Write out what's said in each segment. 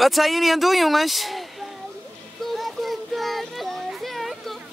Wat zijn jullie aan het doen, jongens?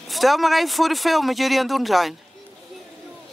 Vertel maar even voor de film wat jullie aan het doen zijn.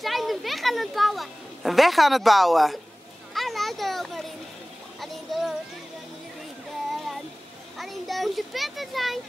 Zijn de weg aan het bouwen. Een weg aan het bouwen. Onze petten zijn.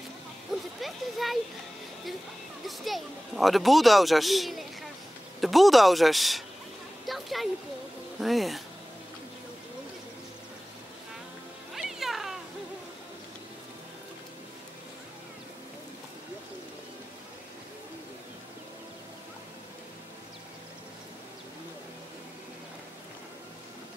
Onze petten zijn de, de stenen Oh, de bulldozers. De bulldozers. Dat zijn de bollen. Oh, ja.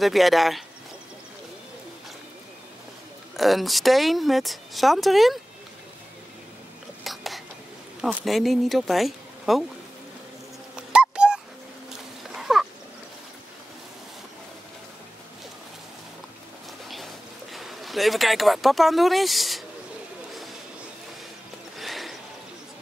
Wat heb jij daar? Een steen met zand erin? Oh, nee, nee, niet op, hè? Oh. Even kijken wat papa aan het doen is.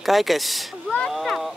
Kijk eens. Wat?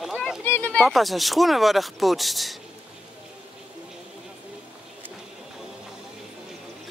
Daar in de weg. Papa zijn schoenen worden gepoetst.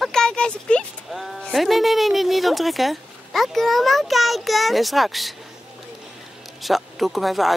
Ga kijken alsjeblieft. Nee, nee, nee, nee, nee niet ontdrukken. Dan kunnen we maar kijken. Nee, straks. Zo, doe ik hem even uit.